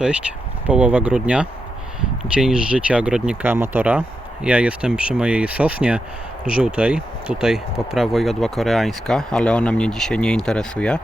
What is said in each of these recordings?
Cześć, połowa grudnia, dzień z życia ogrodnika amatora. Ja jestem przy mojej sosnie żółtej, tutaj po prawo jodła koreańska, ale ona mnie dzisiaj nie interesuje.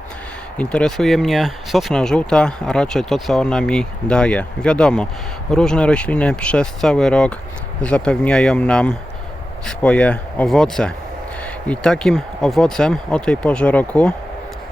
Interesuje mnie sosna żółta, a raczej to, co ona mi daje. Wiadomo, różne rośliny przez cały rok zapewniają nam swoje owoce. I takim owocem o tej porze roku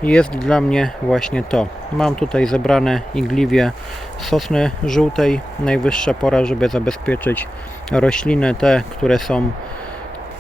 jest dla mnie właśnie to. Mam tutaj zebrane igliwie sosny żółtej. Najwyższa pora, żeby zabezpieczyć rośliny te, które są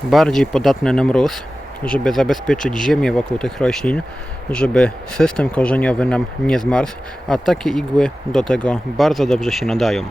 bardziej podatne na mróz, żeby zabezpieczyć ziemię wokół tych roślin, żeby system korzeniowy nam nie zmarzł, a takie igły do tego bardzo dobrze się nadają.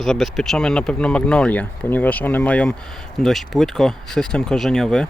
Zabezpieczamy na pewno magnolie, ponieważ one mają dość płytko system korzeniowy,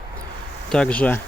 także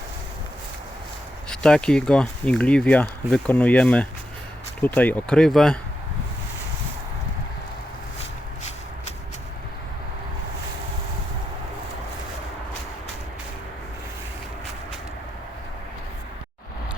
takiego igliwia wykonujemy tutaj okrywę.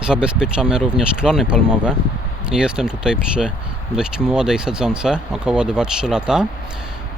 Zabezpieczamy również klony palmowe. Jestem tutaj przy dość młodej sadzonce, około 2-3 lata.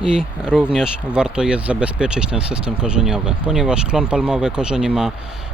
I również warto jest zabezpieczyć ten system korzeniowy, ponieważ klon palmowy korzenie ma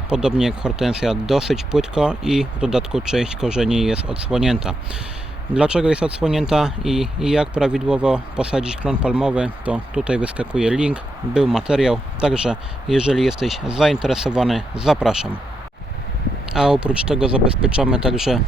podobnie jak hortensja dosyć płytko i w dodatku część korzeni jest odsłonięta. Dlaczego jest odsłonięta i, i jak prawidłowo posadzić klon palmowy, to tutaj wyskakuje link, był materiał, także jeżeli jesteś zainteresowany, zapraszam. A oprócz tego zabezpieczamy także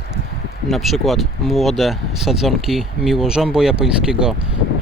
na przykład młode sadzonki miłożąbu japońskiego,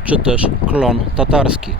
czy też klon tatarski.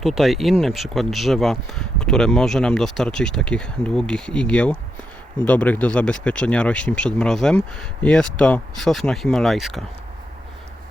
Tutaj inny przykład drzewa, które może nam dostarczyć takich długich igieł, dobrych do zabezpieczenia roślin przed mrozem, jest to sosna himalajska.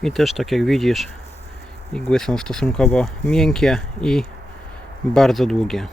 I też tak jak widzisz, igły są stosunkowo miękkie i bardzo długie.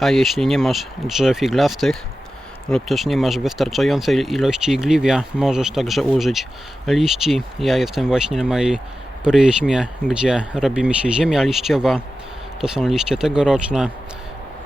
A jeśli nie masz drzew iglastych lub też nie masz wystarczającej ilości igliwia, możesz także użyć liści. Ja jestem właśnie na mojej pryzmie, gdzie robi mi się ziemia liściowa. To są liście tegoroczne.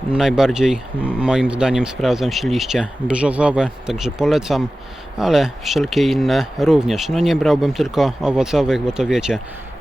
Najbardziej moim zdaniem sprawdzą się liście brzozowe, także polecam, ale wszelkie inne również. No nie brałbym tylko owocowych, bo to wiecie,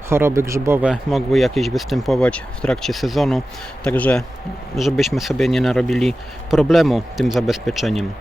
choroby grzybowe mogły jakieś występować w trakcie sezonu, także żebyśmy sobie nie narobili problemu tym zabezpieczeniem.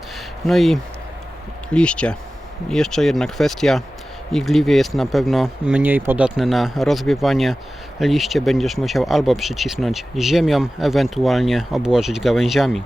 No i liście. Jeszcze jedna kwestia. Igliwie jest na pewno mniej podatne na rozwiewanie. Liście będziesz musiał albo przycisnąć ziemią, ewentualnie obłożyć gałęziami.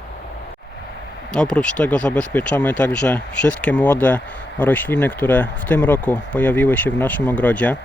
Oprócz tego zabezpieczamy także wszystkie młode rośliny, które w tym roku pojawiły się w naszym ogrodzie.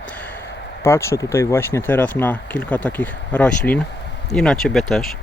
Patrzę tutaj właśnie teraz na kilka takich roślin i na Ciebie też.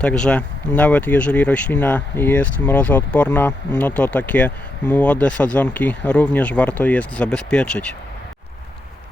Także nawet jeżeli roślina jest mrozoodporna, no to takie młode sadzonki również warto jest zabezpieczyć.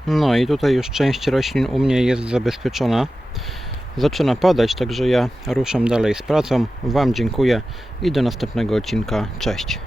No i tutaj już część roślin u mnie jest zabezpieczona. Zaczyna padać, także ja ruszam dalej z pracą. Wam dziękuję i do następnego odcinka. Cześć.